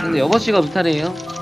근데 여보 씨가 무탈이에요.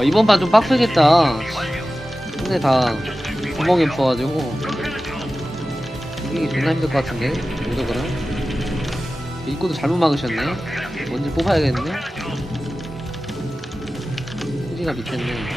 어, 이번 판 좀 빡세겠다. 근데 다 구멍이. 없어가지고. 이기기 존나 힘들 것 같은데 무적으로 입구도 잘못 막으셨네. 뭔지 뽑아야겠네.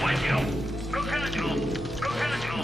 하죠. 그렇게 하죠.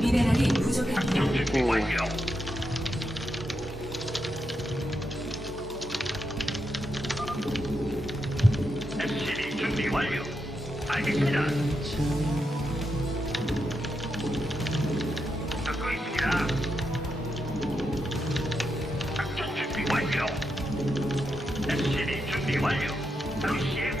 미네랄이 부족합니다. 준비 완료. 알겠습니다.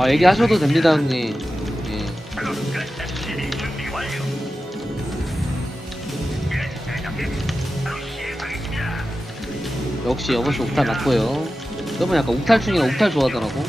아 얘기하셔도 됩니다 형님. 예. 역시 여보 씨 옥탈 맞고요. 저번 약간 옥탈 중이라 옥탈 좋아하더라고.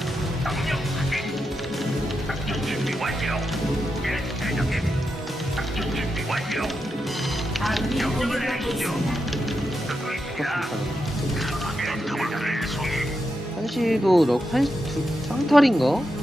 한시도 럭 한시 두 쌍털인가?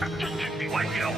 작전 준비 완료.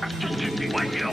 작전 준비 완료.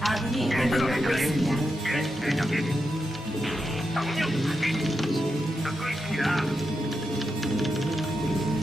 아군이 공격받고 있습니다. 예, 대장님. 명령 확인. 듣고 있습니다.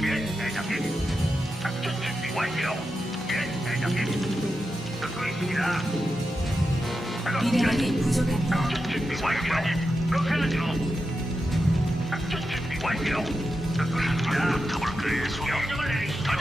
예, 대장님. 작전 준비 완료. 예, 대장님. 듣고 있습니다. 작업 끝. 미네랄이 부족합니다. 작전 준비 완료. 그렇게 하죠. 작전 준비 완료. 있습니다. 더블클 명령을 내리시죠.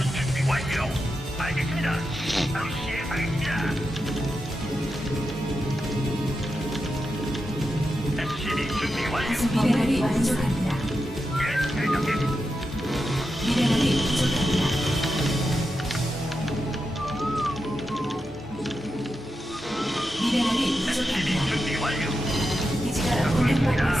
있습니다.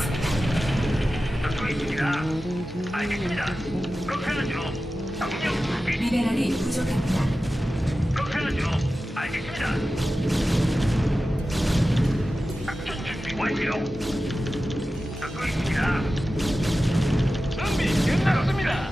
듣고 있습니다. 알겠습니다. 그렇게 하죠. 명령 확인. 미네랄이 부족합니다. 그렇게 하죠. 알겠습니다. 작전 준비 완료. 듣고 있습니다. 준비 끝났습니다.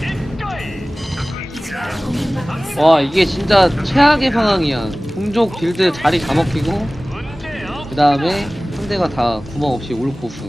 기꺼이. 듣고 있습니다. 기지가 공격받고 있습니다. 와 이게 진짜 최악의 상황이야. 동족 빌드 자리 다 먹히고 문제 없. 그 다음에 상대가 다 구멍 없이 올코스.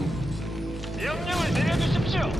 명령을 내려주십시오.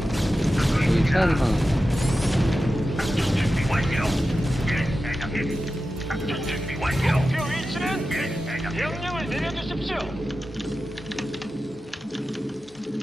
이게 최악의 상황. 작전 준비 완료. 예, 대장님. 작전 준비 완료. 목표 위치는 예, 대장님. 명령을 내려주십시오.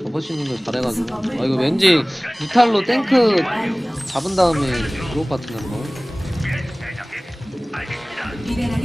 버버시님도 잘해가지고. 아 이거 왠지 무탈로 탱크 잡은 다음에 그럴 것 같은데 뭐. 예, 대장님. 알겠습니다. 미네랄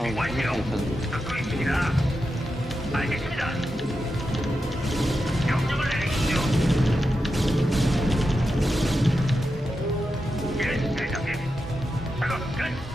아우 완료. 듣고 있습니다. 알겠습니다. 명령을 내리시죠. 예, 대장님. 작업 끝.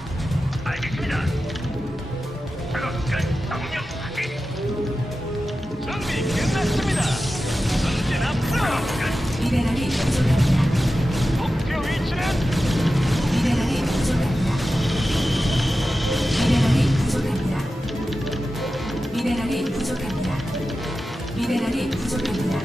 미네랄이 부족합니다.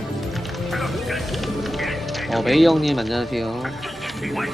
어 메이 형님 안녕하세요. 준비 완료.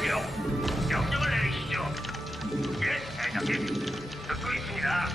명령을 내리시죠. 예, 있습니다.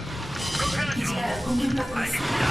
그렇게 하죠. 기지가 공격받고 있습니다.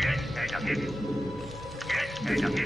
예, 대장님. 예, 대장님.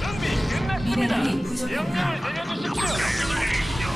준비 끝났습니다. 미네랄이 부족합니다. 명령을 내려주십시오.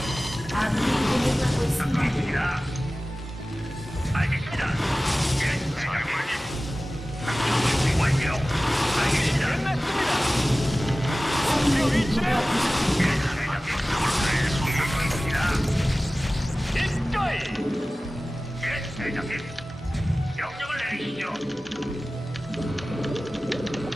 아군이 공격받고 있습니다.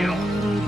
준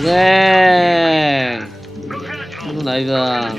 오케이. 이거 나이다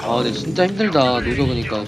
아 근데 진짜 힘들다 노적으니까.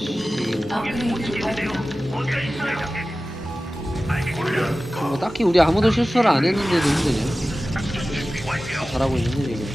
뭐 딱히 우리 아무도 실수를 안 했는데도 완료. 잘하고 있는데 지금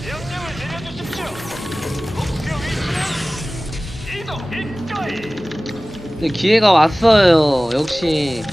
근데 기회가 왔어요 역시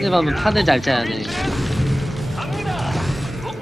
상대방은 판을 잘 짜야 돼.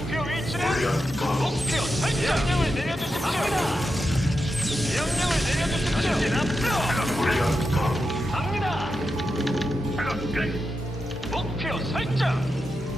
목표 위치는.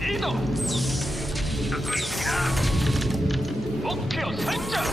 이동. 목표 설정.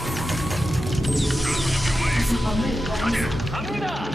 갑니다.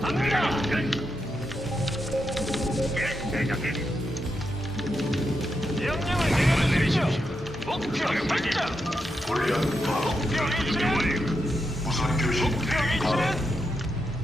갑니다. 설정. 목표 위치는 목표 위치는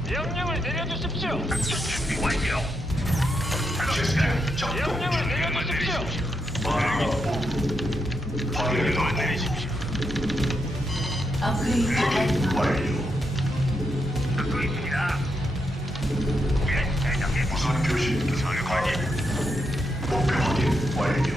명령을 내려주십시오. 준비 완료. 작업 끝. 명령을 내려주십시오. 명령을 내리십시오. 업그레이드 완료. 듣고 있습니다. 예, 대장님. 무선 교신 사령관님. 목표 확인 완료.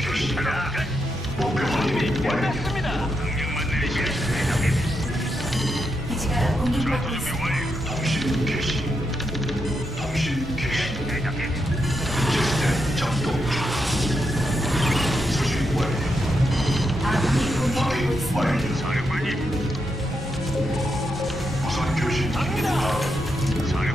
끝. 목표 확인 완료. 끝났습니다. 명령만 대장님.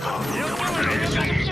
가 명령을 내려주십시오.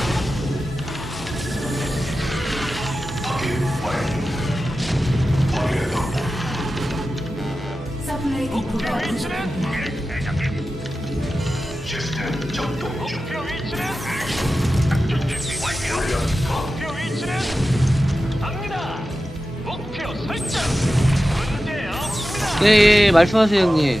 네, 예, 말씀하세요, 형님.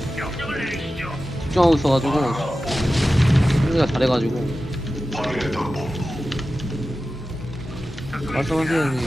집중하고 있어가지고. 형님가 잘해가지고. 말씀하세요, 형님.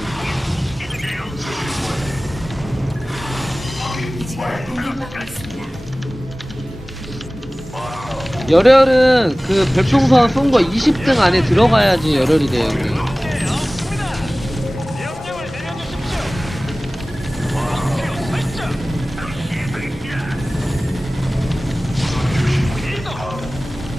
열혈은 그 별풍선 쏜 거 20등 안에 들어가야지 열혈이 돼요, 형님.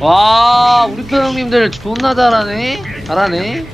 와, 우리 편 형님들 존나 잘하네? 잘하네?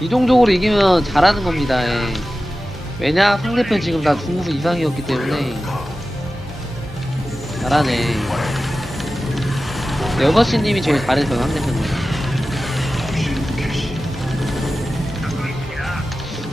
이종적으로 이기면 잘하는 겁니다, 예. 왜냐? 상대편 지금 다 중국 이상이었기 때문에. 잘하네. 네, 여버씨님이 제일 잘해서 상대편님.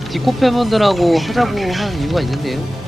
디코 팬분들하고 하자고 하는 이유가 있는데요.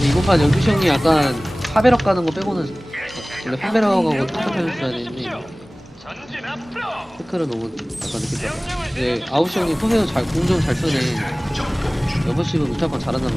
이번판 연두시 형이 약간 파베럭 가는 거 빼고는 원래 파베럭하고 똑같은 했어야 되는데. 테크를 너무 약간 느꼈다. 내려주십시오. 아우시 형이 포세도 잘 공정 잘 쓰네. 여버씨는 무조건 잘한단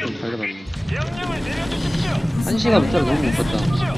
좀잘 잡았네. 명령을 내려주십시오. 한시가 무타를 너무 못 봤다. 내려주십시오.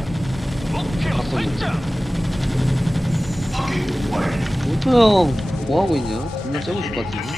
목표 바꿔줘. 설정. 확인 완료 오토 형 뭐하고 있냐? 겁나 째고 싶을 것 같은데.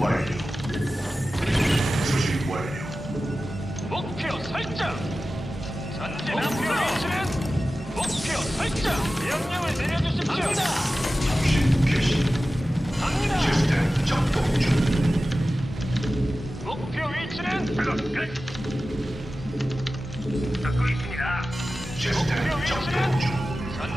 완료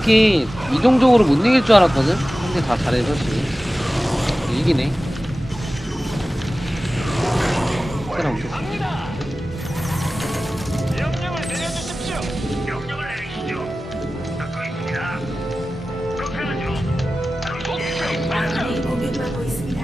솔직히 이종적으로 못 이길 줄 알았거든? 근데 다 잘해서 지금. 이기네. 테라 못했어. 갑니다. 명령을 내려주십시오. 명령을 내리시죠. 듣고 있습니다. 그렇게 하죠. 목표 설정. 아군이 공격받고 있습니다.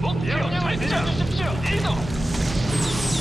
목표 명령을 내려주십시오. 이동.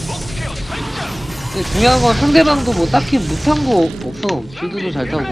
목표 설정. 근데 중요한 건 상대방도 뭐 딱히 못한 거 없어. 빌드도 잘 타고.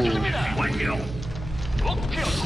완료. 목표 없는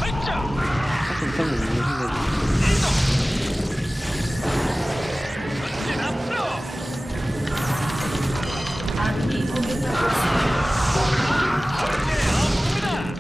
상대. 이동.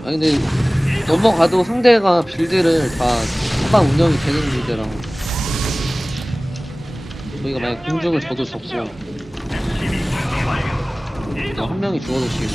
아니 근데 넘어가도 상대가 빌드를 다 한방 운영이 되는 빌드라고. 저희가 만약 공중을 져도 졌고 그냥 한 명이 죽어도 지금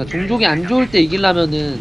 그러니까 종족이 안 좋을 때 이기려면은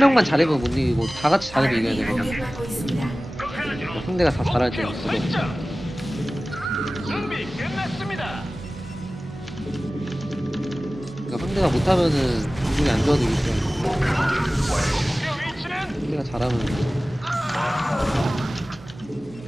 명만 잘해도 못 이기고 다 같이 잘해도 이겨야 되거든. 그러니까 상대가 다. 설정. 준비 끝났습니다. 그러니까 상대가 못하면은 기분이 안 좋아도. 목표 위치는 상대가 잘하면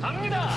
갑니다.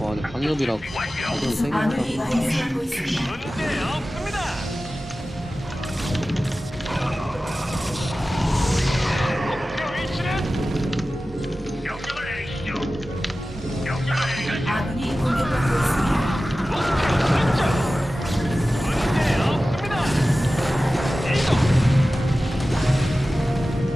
와 근데 세게 한다. 아군이 있습니다. 문제 없습니다.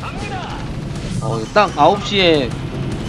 갑니다. 어, 이거 딱 9시에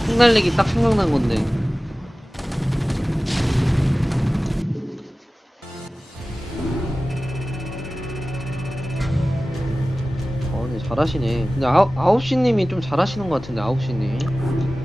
흙날리기 딱 생각난 건데. 어, 네, 잘하시네. 근데 아홉, 9시님이 좀 잘하시는 것 같은데, 9시님.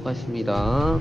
수고하셨습니다.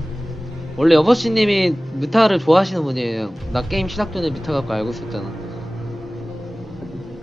원래 6시님이 무타를 좋아하시는 분이에요. 나 게임 시작 전에 무타 갖고 알고 있었잖아.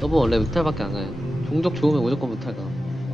여보 원래 무탈밖에 안 가요. 종족 좋으면 무조건 무탈 가.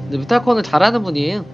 근데 무탈콘을 잘하는 분이에요.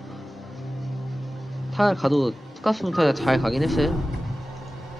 탈 가도 스카스 무탈 잘 가긴 했어요.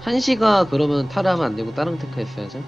한시가 그러면 탈을 하면 안 되고 다른 테크 했어야죠.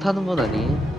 타는 분 아니에요.